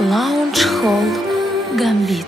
Холл Гамбит.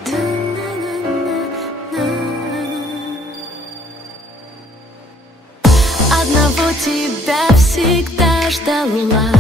Одного тебя всегда ждала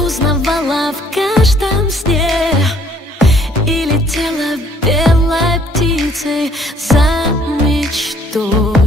Узнавала в каждом сне И летела белой птицей за мечтой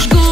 зажгу